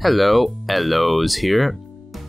Hello, Elloz here.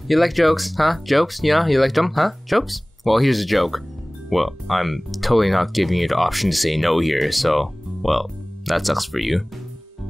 You like jokes, huh? Jokes? Yeah, you like them, huh? Jokes? Well, here's a joke. Well, I'm totally not giving you the option to say no here, so, well, that sucks for you.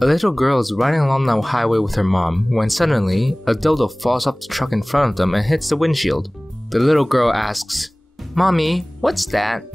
A little girl is riding along the highway with her mom when suddenly, a dildo falls off the truck in front of them and hits the windshield. The little girl asks, Mommy, what's that?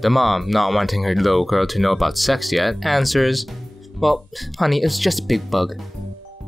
The mom, not wanting her little girl to know about sex yet, answers, Well, honey, it's just a big bug.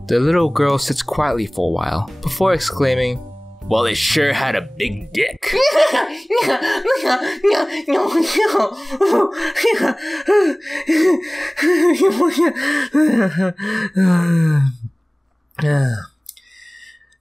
The little girl sits quietly for a while before exclaiming, Well, it sure had a big dick.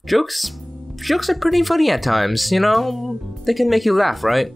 jokes jokes are pretty funny at times, you know? They can make you laugh, right?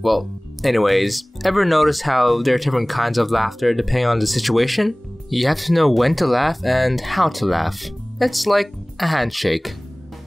Well, anyways, ever notice how there are different kinds of laughter depending on the situation? You have to know when to laugh and how to laugh. It's like a handshake.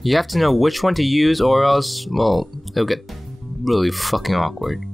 You have to know which one to use or else, well, it'll get really fucking awkward.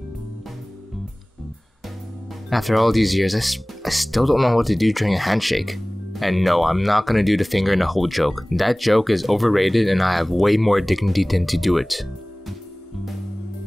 After all these years, I, still don't know what to do during a handshake. And no, I'm not gonna do the finger in the hole joke. That joke is overrated and I have way more dignity than to do it.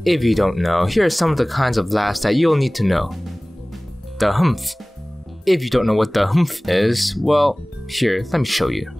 If you don't know, here are some of the kinds of laughs that you'll need to know. The humph. If you don't know what the humph is, well, here, let me show you.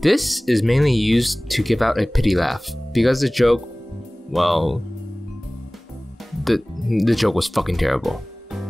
This is mainly used to give out a pity laugh because the joke, well, the the joke was fucking terrible.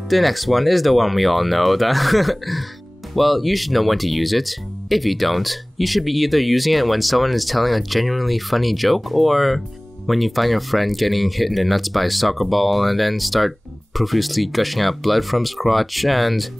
The next one is the one we all know that well, you should know when to use it. If you don't, you should be either using it when someone is telling a genuinely funny joke or when you find your friend getting hit in the nuts by a soccer ball and then start profusely gushing out blood from his crotch and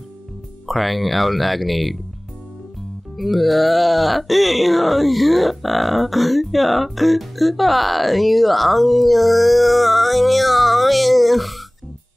crying out in agony.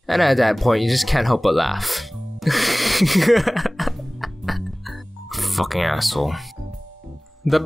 And at that point, you just can't help but laugh. Fucking asshole. The.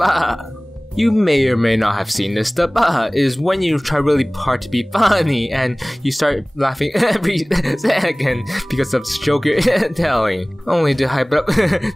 You may or may not have seen this. The ba is when you try really hard to be funny and you start laughing every second because of the joke you're telling, only to hype it up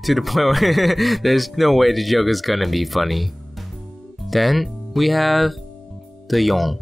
to the point where there's no way the joke is gonna be funny. Then we have the yawn.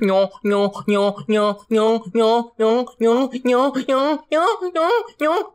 No, no, no, no, no, no, no, no, no, no, no, no, no, no,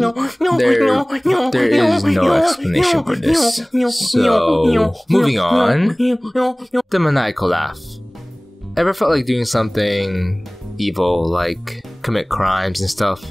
no, no, no, There, there is no explanation for this. So, moving on, the maniacal laugh. Ever felt like doing something evil, like commit crimes and stuff?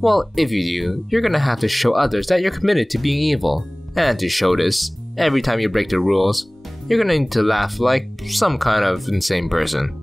Well, if you do, you're gonna have to show others that you're committed to being evil. And to show this, every time you break the rules, you're gonna need to laugh like some kind of insane person.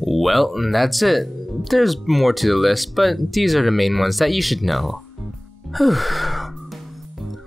Well, and that's it. There's more to the list, but these are the main ones that you should know. Whew.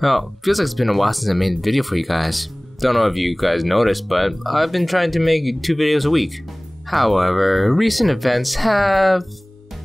Well, oh, feels like it's been a while since I made a video for you guys. Don't know if you guys noticed, but I've been trying to make two videos a week. However, recent events have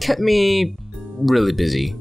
kept me really busy.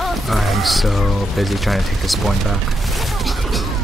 Oh. I'm so busy trying to take this point back.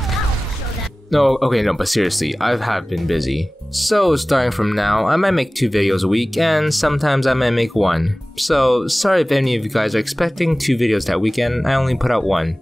No, okay, no, but seriously, I have been busy. So, starting from now, I might make two videos a week, and sometimes I might make one. So, sorry if any of you guys are expecting two videos that weekend, I only put out one.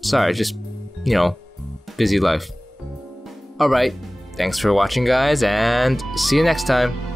Sorry, just, you know, busy life. Alright, thanks for watching guys, and see you next time.